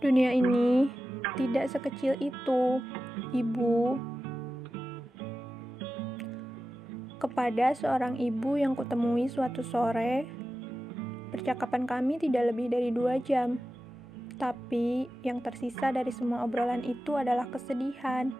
Dunia ini tidak sekecil itu, Ibu. Kepada seorang ibu yang kutemui suatu sore, percakapan kami tidak lebih dari dua jam. Tapi yang tersisa dari semua obrolan itu adalah kesedihan.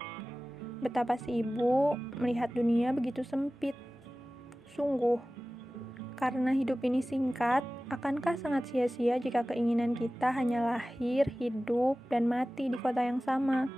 Betapa si ibu melihat dunia begitu sempit. Sungguh, karena hidup ini singkat, akankah sangat sia-sia jika keinginan kita hanya lahir, hidup, dan mati di kota yang sama?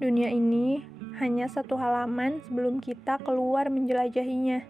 Dunia ini hanya satu halaman sebelum kita keluar menjelajahinya.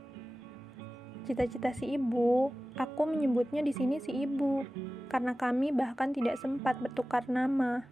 Cita-cita si ibu, aku menyebutnya di sini si ibu, karena kami bahkan tidak sempat bertukar nama.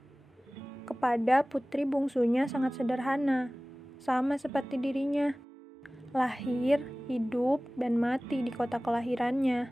Kepada putri bungsunya sangat sederhana, sama seperti dirinya lahir, hidup, dan mati di kota kelahirannya.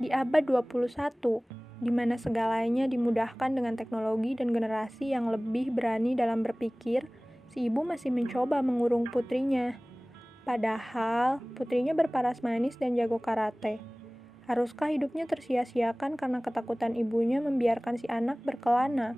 Di abad 21, di mana segalanya dimudahkan dengan teknologi dan generasi yang lebih berani dalam berpikir, si ibu masih mencoba mengurung putrinya. Padahal, putrinya berparas manis dan jago karate. Haruskah hidupnya tersia-siakan karena ketakutan ibunya membiarkan si anak berkelana?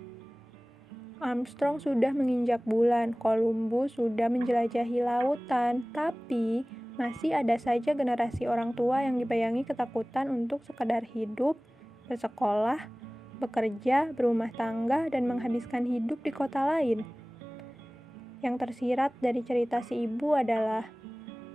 Armstrong sudah menginjak bulan, Columbus sudah menjelajahi lautan, tapi masih ada saja generasi orang tua yang dibayangi ketakutan untuk sekadar hidup, bersekolah, bekerja, berumah tangga, dan menghabiskan hidup di kota lain. Yang tersirat dari cerita si ibu adalah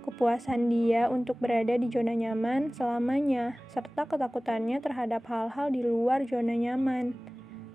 kepuasan dia untuk berada di zona nyaman selamanya, serta ketakutannya terhadap hal-hal di luar zona nyaman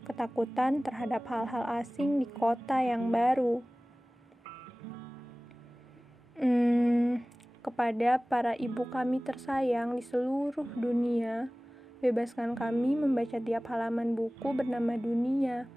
ketakutan terhadap hal-hal asing di kota yang baru. Hmm, kepada para ibu kami tersayang di seluruh dunia, bebaskan kami membaca tiap halaman buku bernama dunia.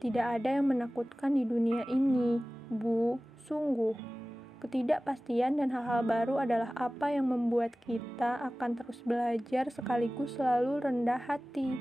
Tidak ada yang menakutkan di dunia ini, Bu, sungguh. Ketidakpastian dan hal-hal baru adalah apa yang membuat kita akan terus belajar sekaligus selalu rendah hati.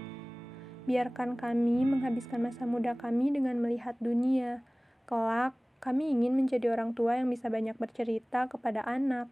Biarkan kami menghabiskan masa muda kami dengan melihat dunia. Kelak, kami ingin menjadi orang tua yang bisa banyak bercerita kepada anak.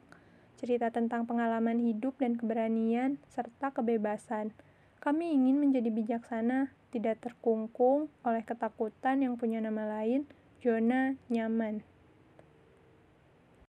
Cerita tentang pengalaman hidup dan keberanian, serta kebebasan. Kami ingin menjadi bijaksana, tidak terkungkung oleh ketakutan yang punya nama lain, zona nyaman.